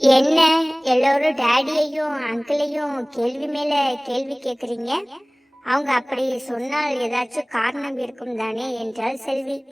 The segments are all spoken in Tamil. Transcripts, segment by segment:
என்ன எல்லோரும் டேடியையும் அங்கிளையும் கேள்வி மேல கேள்வி கேக்குறீங்க? அவங்க அப்படி சொன்னால் ஏதாச்சும் காரணம் இருக்கும் தானே என்றால் செல்வி.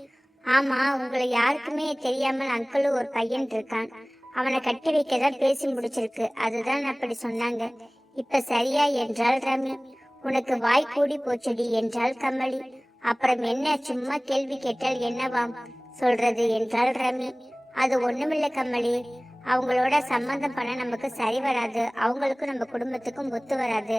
ஆமா உங்களை யாருக்குமே தெரியாமல் அங்கிளும் ஒரு பையன் இருக்கான். அவனை கட்டி வைக்க தான் பேசி முடிச்சிருக்கு. அதுதான் அப்படி சொன்னாங்க. இப்ப சரியா என்றால் ரமி. உனக்கு வாய் கூடி போச்சுடி என்றால் கமலி. அப்புறம் என்ன சும்மா கேள்வி கேட்டால் என்னவாம் சொல்றது என்றால் ரமி. அது ஒண்ணுமில்ல கமலி. அவங்களோட சம்மந்தம் பண்ண நமக்கு சரி வராது. அவங்களுக்கும் நம்ம குடும்பத்துக்கும் ஒத்து வராது.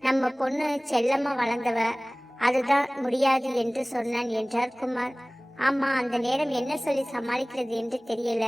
நம்ம பொண்ணு செல்லமா வளர்ந்தவ அதுதான் முடியாது என்று சொன்னான் என்றார் குமார். ஆமா அந்த நேரம் என்ன சொல்லி சமாளிக்கிறது என்று தெரியல.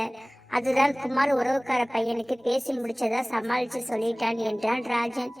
அதுதான் குமார் உறவுக்கார பையனுக்கு பேசி முடிச்சதா சமாளிச்சு சொல்லிட்டான் என்றான் ராஜன்.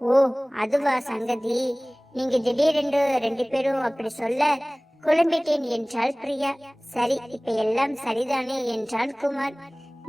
ஓ அதுவா சங்கதி? நீங்க திடீரென்று ரெண்டு பேரும் அப்படி சொல்ல குழம்பிட்டேன் என்றாள் பிரியா. சரி இப்ப எல்லாம் சரிதானே என்றான் குமார்.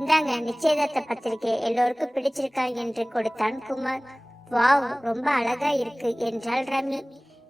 இந்தாங்க நிச்சயதார்த்த பத்திரிகை எல்லோருக்கும் பிடிச்சிருக்கா என்று கொடுத்தான் குமார். வாவ் ரொம்ப அழகா இருக்கு என்றாள் ரமி.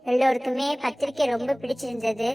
எல்லோருக்குமே பத்திரிகை ரொம்ப பிடிச்சிருந்தது.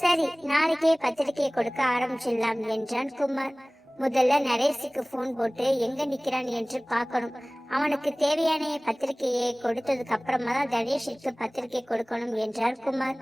சரி நாளைக்கே பத்திரிகையை கொடுக்க ஆரம்பிச்சிடலாம் என்றான் குமார். முதல்ல நரேஷுக்கு போன் போட்டு எங்க நிக்கிறான் என்று பார்க்கணும். அவனுக்கு தேவையான பத்திரிகையை கொடுத்ததுக்கு அப்புறமா தான் தனேஷிற்கு பத்திரிகை கொடுக்கணும் என்றார் குமார்.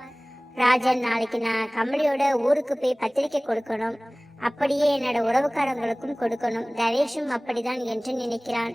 ராஜன் நாளைக்கு நான் கமலியோட ஊருக்கு போய் பத்திரிக்கை கொடுக்கணும். அப்படியே என்னோட உறவுக்காரங்களுக்கும் கொடுக்கணும். தரேஷும் அப்படிதான் என்று நினைக்கிறான்.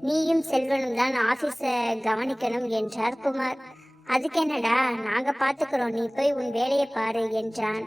நீயும் செல்வனும் தான் ஆபீஸ கவனிக்கணும் என்றார் குமார். அதுக்கு என்னடா? நாங்க பாத்துக்கிறோம். நீ போய் உன் வேலையை பாரு என்றான்.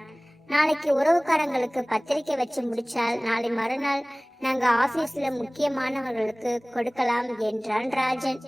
நாளைக்கு உறவுக்காரங்களுக்கு பத்திரிக்கை வச்சு முடிச்சால் நாளை மறுநாள் நாங்க ஆபீஸ்ல முக்கியமானவர்களுக்கு கொடுக்கலாம் என்றான் ராஜன்.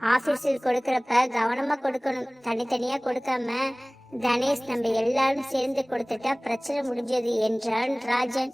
ஆபீஸில் கொடுக்கறப்ப கவனமா கொடுக்கணும். தனித்தனியா கொடுக்காம கணேஷ் நம்ம எல்லாரும் சேர்ந்து கொடுத்துட்டா பிரச்சனை முடிஞ்சது என்றான் ராஜன்.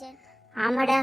ஆமாடா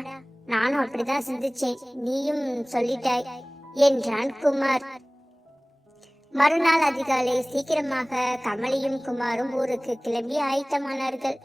நானும் அப்படிதான் சிந்திச்சேன். நீயும் சொல்லிட்டாய் என்றான் குமார். மறுநாள் அதிகாலை சீக்கிரமாக கமலியும் குமாரும் ஊருக்கு கிளம்பி ஆயத்தமானார்கள்.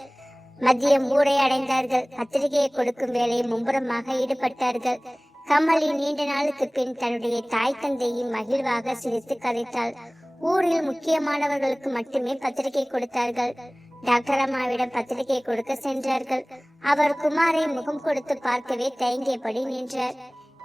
மதியம் ஊரை அடைந்தார்கள். பத்திரிகையை கொடுக்கும் வேலையை மும்புறமாக ஈடுபட்டார்கள். கமலி நீண்ட நாளுக்கு பின் தன்னுடைய தாய் தந்தையும் மகிழ்வாக சிரித்து கதைத்தாள். ஊரில் முக்கியமானவர்களுக்கு மட்டுமே பத்திரிகை கொடுத்தார்கள். டாக்டர் அம்மாவிடம் பத்திரிகை கொடுக்க சென்றார்கள். அவர் குமாரை முகம் கொடுத்து பார்க்கவே தயங்கியபடி நின்றார்.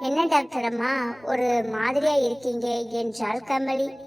என்ன டாக்டர் அம்மா ஒரு மாதிரியா இருக்கீங்க என்றாள் கமலி.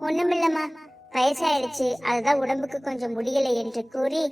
ஒண்ணுமில்லம்மா வயசாயிடுச்சு. அதுதான் உடம்புக்கு கொஞ்சம் முடியல என்று கூறி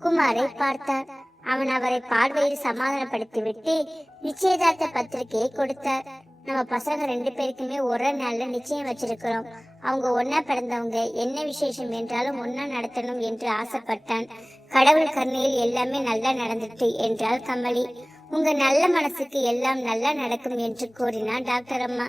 குமாரை பார்த்தார். அவன் அவரை பார்வையில் சமாதானப்படுத்தி விட்டு நிச்சயதார்த்த பத்திரிகையை கொடுத்தார். நம்ம பசங்க ரெண்டு பேருக்குமே ஒரே நாள்ல நிச்சயம் வச்சிருக்கிறோம். அவங்க ஒன்னா பிறந்தவங்க என்ன விசேஷம் என்றாலும் ஒன்னா நடத்தணும் என்று ஆசைப்பட்டான். கடவுள் கருணையில் எல்லாமே நல்லா நடந்துட்டு என்றாள் கமலி. உங்க நல்ல மனசுக்கு எல்லாம் நல்லா நடக்கும் என்று கூறினார் டாக்டர் அம்மா.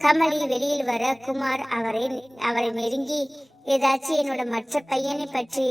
கமலி வெளியில் வர குமார் அவரை அவரை நெருங்கி ஏதாச்சும் என்னோட மற்ற பையனை பற்றி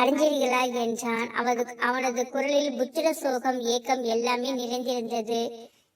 அறிஞ்சீர்களா? என்றான். அவனது அவனது குரலில் புத்திர சோகம் ஏக்கம் எல்லாமே நிறைந்திருந்தது.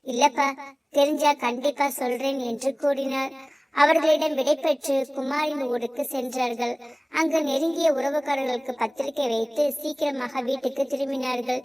இல்லப்பா தெரிஞ்சா கண்டிப்பா சொல்றேன் என்று கூறினார். அவர்களிடம் விடைபெற்று குமாரின் ஊருக்கு சென்றார்கள். அங்கு நெருங்கிய உறவுக்காரர்களுக்கு பத்திரிகை வைத்து சீக்கிரமாக வீட்டுக்கு திரும்பினார்கள்.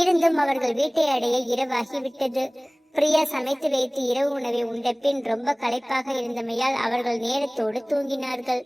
இருந்தும் அவர்கள் வீட்டை அடைய இரவாகிவிட்டது பிரியா சமைத்து வைத்து இரவு உணவை உண்ட பின் ரொம்ப களைப்பாக இருந்தமையால் அவர்கள் நேரத்தோடு தூங்கினார்கள்.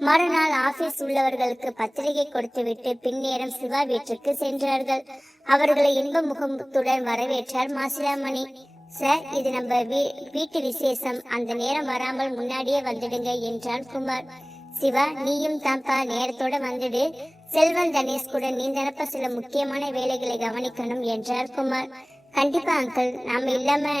மறுநாள் ஆபீஸ் உள்ளவர்களுக்கு பத்திரிகை கொடுத்துவிட்டு பின்னேரம் சிவா வீட்டிற்கு சென்றார்கள். அவர்களை இன்ப முகத்துடன் வரவேற்றார் மாசிலாமணி. சார் இது நம்ம வீ- வீட்டு விசேஷம். அந்த நேரம் வராமல் முன்னாடியே வந்துடுங்க என்றான் குமார். சிவா நீயும் தான்ப்பா நேரத்தோட வந்துடு. செல்வன் தனேஷ் கூட நீ தரப்ப சில முக்கியமான வேலைகளை கவனிக்கணும் என்றார் குமார். கண்டிப்பா அங்கிள். நாம இல்லாம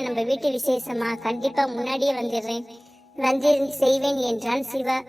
நம்ம வீட்டு விசேஷமா? கண்டிப்பா முன்னாடியே வந்துடுறேன். வந்து செய்வேன் என்றான் சிவா.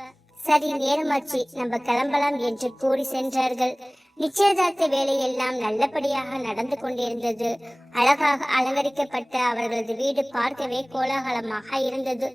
சரி நேரமாச்சு நம்ம கிளம்பலாம் என்று கூறி சென்றார்கள். நிச்சயதார்த்த வேலையெல்லாம் நல்லபடியாக நடந்து கொண்டிருந்தது. அழகாக அலங்கரிக்கப்பட்ட அவர்களது வீடு பார்க்கவே கோலாகலமாக இருந்தது.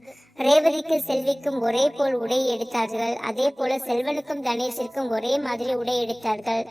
ரேவதிக்கு செல்விக்கும் ஒரே போல் உடை எடுத்தார்கள். அதே போல செல்வனுக்கும் தனேஷிற்கும் ஒரே மாதிரி உடை எடுத்தார்கள்.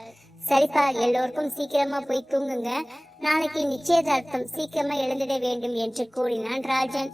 சரிப்பா எல்லோருக்கும் சீக்கிரமா போய் தூங்குங்க. நாளைக்கு நிச்சயதார்த்தம் சீக்கிரமா எழுந்திட வேண்டும் என்று கூறினான் ராஜன்.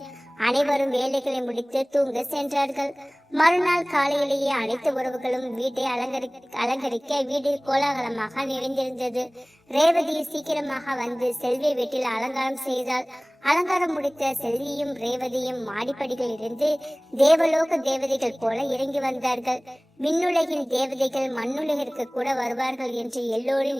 அனைவரும் வேலைகளை முடித்து தூங்க சென்றார்கள். மறுநாள் காலையிலேயே அனைத்து உறவுகளும் வீட்டை அலங்கரி அலங்கரிக்க வீடு கோலாகலமாக நிறைந்திருந்தது. ரேவதி சீக்கிரமாக வந்து செல்வி வீட்டில் அலங்காரம் செய்தால் அலங்காரம் முடித்த செல்வியும் ரேவதியும் மாடிப்படிகளில் இருந்து தேவலோக தேவதைகள் போல இறங்கி வந்தார்கள். விண்ணுலகின் தேவதைகள் மண்ணுலகிற்கு கூட வருவார்கள் என்று எல்லோரின்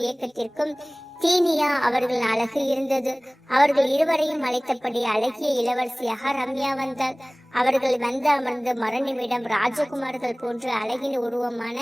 இயக்கத்திற்கும் தீனியா அவர்கள் அழகு இருந்தது. அவர்கள் இருவரையும் அழைத்தபடி அழகிய இளவரசியாக ரம்யா வந்தாள். அவர்கள் வந்து அமர்ந்து மரணிமிடம் ராஜகுமார்கள் போன்ற அழகின் உருவமான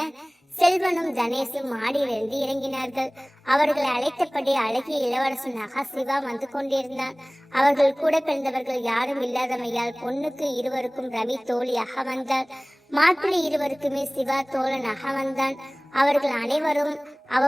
செல்வனும் தனேஷும் மாடியிலிருந்து இறங்கினார்கள். அவர்களை அழைத்தபடி அழகிய இளவரசனாக சிவா வந்து கொண்டிருந்தான். அவர்கள் கூட பிறந்தவர்கள் யாரும் இல்லாதமையால் பொண்ணுக்கு இருவருக்கும் ரவி தோழியாக வந்தார். மாப்பிள்ளை இருவருக்குமே சிவா தோழனாக வந்தான். அவர்கள் அனைவரும் அவ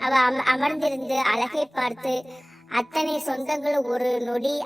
அவ அம- அமர்ந்திருந்து அழகை பார்த்து அத்தனை சொந்தங்களும் ஒரு நொடி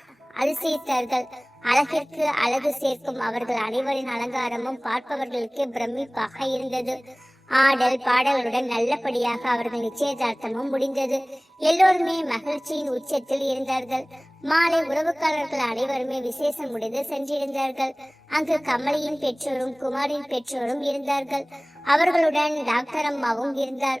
அதிசயித்தார்கள். அழகிற்கு அழகு சேர்க்கும் அவர்கள் அனைவரின் அலங்காரமும் பார்ப்பவர்களுக்கு பிரமிப்பாக இருந்தது. ஆடல் பாடலுடன் நல்லபடியாக அவர்கள் நிச்சயதார்த்தமும் முடிந்தது. எல்லோருமே மகிழ்ச்சியின் உச்சத்தில் இருந்தார்கள். மாலை உறவுக்காரர்கள் அனைவருமே விசேஷம் முடிந்து சென்றிருந்தார்கள். அங்கு கமலியின் பெற்றோரும் குமாரின் பெற்றோரும் இருந்தார்கள். அவர்களுடன் டாக்டர் அம்மாவும் இருந்தார்.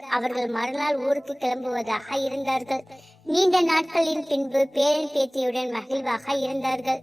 அவர்கள் மறுநாள் ஊருக்கு கிளம்புவதாக இருந்தார்கள். நீண்ட நாட்களின் பின்பு பேரன் பேத்தியுடன் மகிழ்வாக இருந்தார்கள்.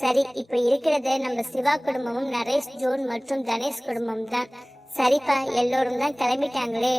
சரி இப்ப இருக்கிறது நம்ம சிவா குடும்பமும் நரேஷ் ஜோன் மற்றும் தனேஷ் குடும்பம் தான் சரிப்பா எல்லோரும் தான் கிளம்பிட்டாங்களே.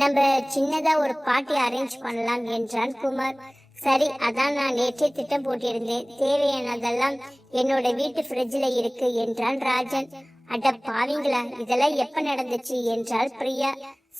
நம்ம சின்னதா ஒரு பார்ட்டி அரேஞ்ச் பண்ணலாம் என்றான் குமார். சரி அதான் நான் நேற்றே திட்டம் போட்டிருந்தேன். தேவையானதெல்லாம் என்னோட வீட்டு ஃப்ரிட்ஜில் இருக்கு என்றான் ராஜன். அட பாவிங்களா இதெல்லாம் எப்ப நடந்துச்சு என்றாள் பிரியா.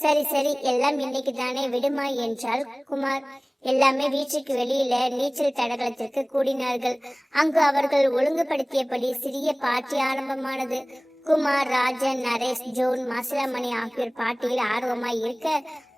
சரி சரி எல்லாம் இன்னைக்கு தானே விடுமா என்றாள் குமார். எல்லாமே வீட்டுக்கு வெளியில நீச்சல் தடகளத்திற்கு கூடினார்கள். அங்கு அவர்கள் ஒழுங்குபடுத்தியபடி சிறிய பாட்டி ஆரம்பமானது. குமார் ராஜன் நரேஷ் ஜோன் மாசிலாமணி ஆகியோர் பாட்டியில் ஆர்வமாய் இருக்க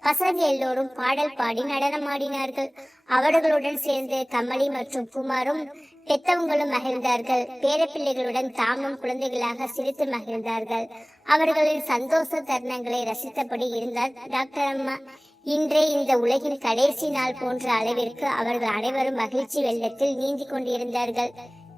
பசங்க எல்லோரும் பாடல் பாடி நடனமாடினார்கள். அவர்களுடன் சேர்ந்து கமலி மற்றும் குமாரும் பெத்தவங்களும் மகிழ்ந்தார்கள். பேரப்பிள்ளைகளுடன் தாமும் குழந்தைகளாக சிரித்து மகிழ்ந்தார்கள். அவர்களின் சந்தோஷ தருணங்களை ரசித்தபடி இருந்தார் டாக்டர் அம்மா. இன்றே இந்த உலகின் கடைசி நாள் போன்ற அளவிற்கு அவர்கள் அனைவரும் மகிழ்ச்சி வெள்ளத்தில் நீந்தி கொண்டிருந்தார்கள்.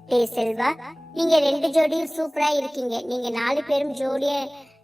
டே செல்வா நீங்க ரெண்டு ஜோடியும் சூப்பரா இருக்கீங்க. நீங்க நாலு பேரும் ஜோடிய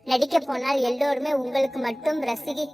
நடிக்க போனால் எல்லோருமே உங்களுக்கு மட்டும் ரசிகி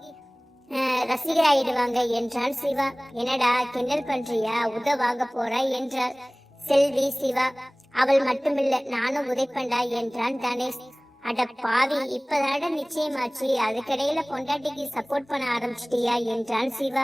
அஹ், ரசிகராயிடுவாங்க என்றான் சிவா. என்னடா கிண்டல் பண்றியா? உத வாங்க போறா என்றாள் செல்வி சிவா. அவள் மட்டுமில்ல நானும் உதைப்பண்டா என்றான் தனேஷ். அட பாவி இப்பதாட நிச்சயமாச்சு. அதுக்கிடையில பொண்டாட்டிக்கு சப்போர்ட் பண்ண ஆரம்பிச்சிட்டியா என்றான் சிவா.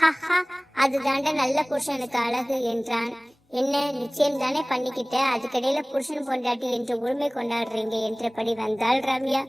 ஹஹா அதுதாண்ட நல்ல புருஷனுக்கு அழகு என்றான். என்ன நிச்சயம் தானே பண்ணிக்கிட்ட? அதுக்கிடையில புருஷன் பொண்டாட்டி என்று உரிமை கொண்டாடுறீங்க என்றபடி வந்தாள் ரம்யா.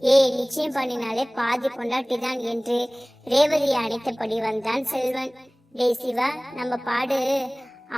ஏய் நிச்சயம் பண்ணினாலே பாதி பொண்டாட்டி தான் என்று ரேவதியை அணைத்தபடி வந்தான் செல்வன். டேய் சிவா நம்ம பாடு.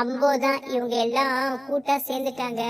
அம்போதான் இவங்க எல்லாம் கூட்டா சேர்ந்துட்டாங்க.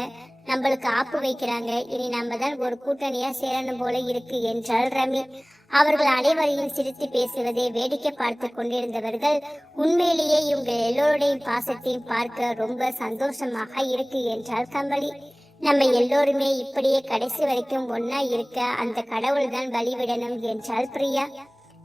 நம்மளுக்கு ஆப்பு வைக்கிறாங்க. இனி நம்ம தான் ஒரு கூட்டணியா சேரணும் போல இருக்கு என்றாள் ரமி. அவர்கள் அனைவரையும் சிரித்து பேசுவதை வேடிக்கை பார்த்து கொண்டிருந்தவர்கள் உண்மையிலேயே இவங்க எல்லோருடையும் பாசத்தையும் பார்க்க ரொம்ப சந்தோஷமாக இருக்கு என்றால் கமலி நம்ம எல்லோருமே இப்படியே கடைசி வரைக்கும் ஒன்னா இருக்க அந்த கடவுள் தான் வழிவிடணும் என்றாள் பிரியா.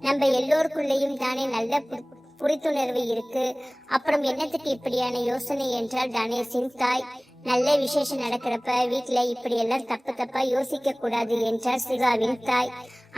நம்ம எல்லோருக்குள்ளேயும் தானே நல்ல பு- புரித்துணர்வு இருக்கு. அப்புறம் என்னத்துக்கு இப்படியான யோசனை என்றால் கணேஷின் தாய். நல்ல விசேஷம் நடக்கிறப்ப வீட்டுல இப்படி எல்லாம் தப்பு தப்பா யோசிக்க கூடாது என்றார் சிவாவின் தாய்.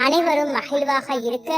அனைவரும் மகிழ்வாக இருக்க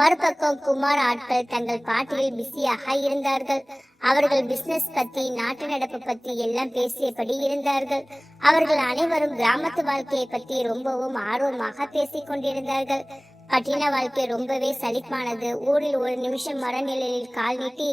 மறுபக்கம் குமார் ஆட்கள் தங்கள் பாட்டியில் பிஸியாக இருந்தார்கள். அவர்கள் பிசினஸ் பத்தி நாட்டு நடப்பு பத்தி எல்லாம் பேசியபடி இருந்தார்கள். அவர்கள் அனைவரும் கிராமத்து வாழ்க்கையை பத்தி ரொம்பவும் ஆர்வமாக பேசிக் கொண்டிருந்தார்கள் கட்டின வாழ்க்கை ரொம்பவே சலிப்பானது. ஊரில் ஒரு நிமிஷம் மரநிலையில் கால் நீட்டி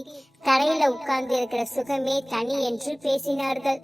தரையில உட்கார்ந்து இருக்கிற சுகமே தனி என்று பேசினார்கள்.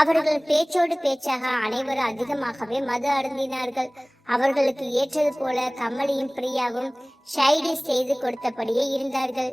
அவர்கள் பேச்சோடு பேச்சாக அனைவரும் அதிகமாகவே மது அருந்தினார்கள். அவர்களுக்கு ஏற்றது போல கமலியும் பிரியாவும் ஷைடி செய்து கொடுத்தபடியே இருந்தார்கள்.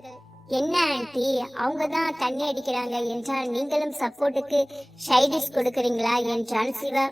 என்ன ஆண்டி அவங்க தான் தண்ணி அடிக்கிறாங்க என்றால் நீங்களும் சப்போர்ட்டுக்கு ஷைடிஸ் கொடுக்கறீங்களா என்றான் சிவா.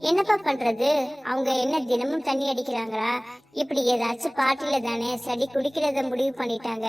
என்னப்பா பண்றது? அவங்க என்ன தினமும் தண்ணி அடிக்கிறாங்களா? இப்படி ஏதாச்சும் பாட்டில தானே சரி குடிக்கிறத முடிவு பண்ணிட்டாங்க.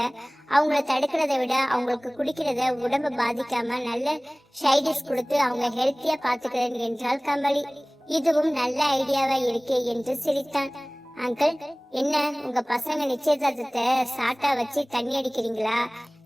அவங்கள தடுக்கிறத விட அவங்களுக்கு குடிக்கிறத உடம்ப பாதிக்காம நல்ல ஷைடிஸ் கொடுத்து அவங்க ஹெல்த்தியா பாத்துக்கிறேன் என்றாள் கம்பளி இதுவும் நல்ல ஐடியாவா இருக்கே என்று சிரித்தான். அங்கிள் என்ன உங்க பசங்க நிச்சயதார்த்தத்தை சாட்டா வச்சு தண்ணி அடிக்கிறீங்களா?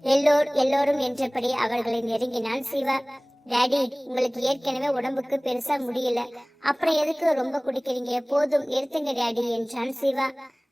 எல்லோர் எல்லோரும் என்றபடி அவர்களை நெருங்கினான் சிவா. டாடி உங்களுக்கு ஏற்கனவே உடம்புக்கு பெருசா முடியல. அப்புறம் எதுக்கு ரொம்ப குடிக்கிறீங்க? போதும் எடுத்துங்க டேடி என்றான் சிவா.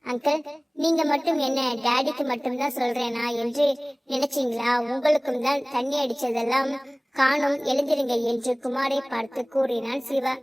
அங்கிள் நீங்க மட்டும் என்ன? டாடிக்கு மட்டும்தான் சொல்றேனா என்று நினைச்சீங்களா? உங்களுக்கும் தான் தண்ணி அடிச்சதெல்லாம் காணும். எழுந்திருங்க என்று குமாரை பார்த்து கூறினான் சிவா.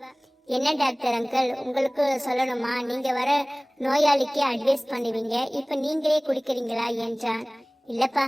என்ன டாக்டர் அங்கிள் உங்களுக்கு சொல்லணுமா? நீங்க வர நோயாளிக்கு அட்வைஸ் பண்ணுவீங்க. இப்ப நீங்களே குடிக்கிறீங்களா? என்றான். இல்லப்பா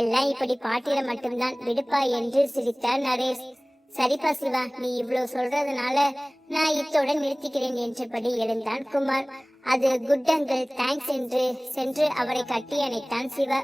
எல்லாம் இப்படி பாட்டில மட்டும்தான். விடுப்பா என்று சிரித்தார் நரேஷ். சரிப்பா சிவா நீ இவ்வளவு சொல்றதுனால நான் இத்தோட நிறுத்திக்கிறேன் என்றபடி எழுந்தான் குமார். அது குட் அங்கிள் தேங்க்ஸ் என்று சென்று அவரை கட்டி அணைத்தான் சிவா.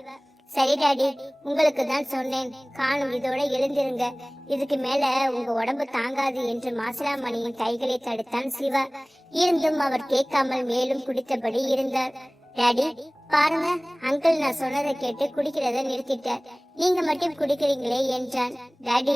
சரி டாடி உங்களுக்கு தான் சொன்னேன். காணும் இதோட எழுந்திருங்க. இதுக்கு மேல உங்க உடம்பு தாங்காது என்று மாசிலாமணியின் கைகளை தடுத்தான் சிவா. இருந்தும் அவர் கேட்காமல் மேலும் குடித்தபடி இருந்தார். டாடி பாருங்க அங்கிள் நான் சொன்னதை கேட்டு குடிக்கிறத நிறுத்திட்டார். நீங்க மட்டும் குடிக்கிறீங்களே என்றான். டாடி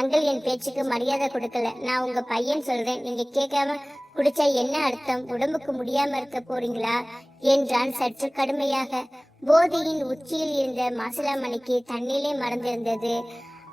அங்கிள் என் பேச்சுக்கு மரியாதை கொடுக்கல. நான் உங்க பையன் சொல்றேன். நீங்க கேட்காம குடிச்சா என்ன அர்த்தம்? உடம்புக்கு முடியாம இருக்க போறீங்களா? என்றான் சற்று கடுமையாக. போதையின் உச்சியில் இருந்த மாசிலாமணிக்கு தண்ணிலே மறந்திருந்தது.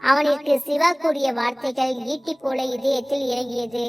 அவனிற்கு சிவா கூறிய வார்த்தைகள் ஈட்டி போல இதயத்தில் இறங்கியது.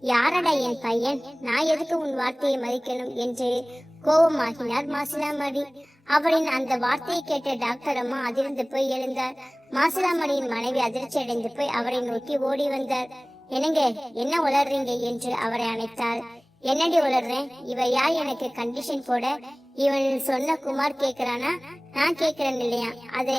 யாரடா என் பையன்? நான் எதுக்கு உன் வார்த்தையை மதிக்கணும்? என்று கோபமாகினார் மாசிலாமணி. அவரின் அந்த வார்த்தையை கேட்ட டாக்டர் அம்மா அதிர்ந்து போய் எழுந்தார். மாசிலாமணியின் மனைவி அதிர்ச்சி அடைந்து போய் அவரை நோக்கி ஓடி வந்தார். என்னங்க என்ன உளர்றீங்க என்று அவரை அணைத்தார். என்னடி உளர்றேன் இவ யார் எனக்கு கண்டிஷன் போட. இவன் சொன்ன குமார் கேக்குறானா? நான் கேக்குறேன் இல்லையா? அதை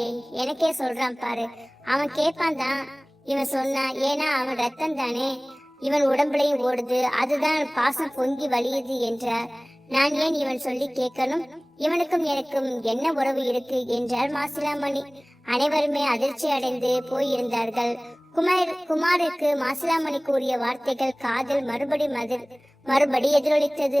எனக்கே சொல்றான் பாரு. அவன் கேட்பான் தான். இவன் சொன்னான் ஏன்னா அவன் ரத்தம் தானே. இவன் உடம்புலையும் ஓடுது. அதுதான் பாசம் பொங்கி வலியுது என்றார். நான் ஏன் இவன் சொல்லி கேட்கணும்? இவனுக்கும் எனக்கும் என்ன உறவு இருக்கு என்றார் மாசிலாமணி. அனைவருமே அதிர்ச்சி அடைந்து போயிருந்தார்கள். குமார் குமாருக்கு மாசிலாமணி கூறிய வார்த்தைகள் காதில் மறுபடி மதில் மறுபடி எதிரொலித்தது.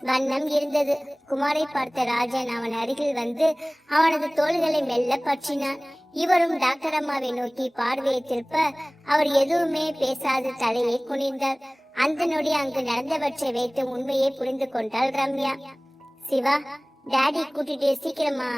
வண்ணம் இருந்தது. குமாரை பார்த்த ராஜன் அவன் அருகில் வந்து அவனது தோள்களை மெல்ல பற்றினான். இவரும் டாக்டர் அம்மாவை நோக்கி பார்வையை திருப்ப அவர் எதுவுமே பேசாது தலையை குனிந்தார். அந்த நொடி அங்கு நடந்தவற்றை வைத்து உண்மையை புரிந்து கொண்டாள் ரம்யா. சிவா டாடி கூட்டிட்டு சீக்கிரமா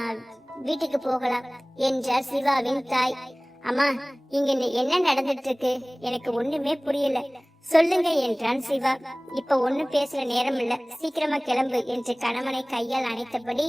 வீட்டுக்கு போகலாம் என்றார் சிவாவின் தாய். அம்மா இங்க என்ன நடந்துட்டு இருக்கு எனக்கு ஒண்ணுமே புரியல. சொல்லுங்க என்றான் சிவா. இப்ப ஒண்ணும் பேசுற நேரம் இல்ல. சீக்கிரமா கிளம்பு என்று கணவனை கையால் அணைத்தபடி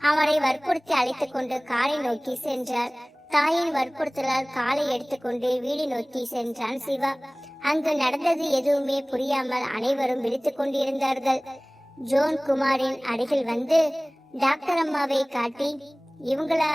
அவரை வற்புறுத்தி அழைத்துக் கொண்டு காரை நோக்கி சென்றார். தாயின் வற்புறுத்தலால் காலை எடுத்துக்கொண்டு வீடு நோக்கி சென்றான் சிவா. அங்கு நடந்தது எதுவுமே புரியாமல் அனைவரும் விழித்துக் கொண்டிருந்தார்கள். ஜோன் குமாரின் அருகில் வந்து டாக்டர் அம்மாவை காட்டி இவங்களா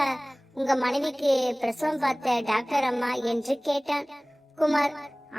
உங்க மனைவிக்கு பிரசவம் பார்த்த டாக்டர் அம்மா? என்று கேட்டான். குமார்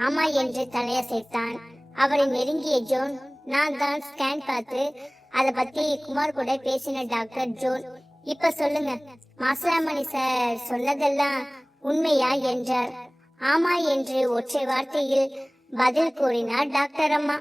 ஆமா என்று தலையசைத்தான். அவரை நெருங்கிய ஜோன் நான் தான் ஸ்கேன் பார்த்து அதை பத்தி குமார் கூட பேசின டாக்டர் ஜோன். இப்ப சொல்லுங்க. மாசிலாமணி சார் சொன்னதெல்லாம் உண்மையா என்றார். ஆமா என்று ஒற்றை வார்த்தையில் பதில் கூறினார் டாக்டர் அம்மா.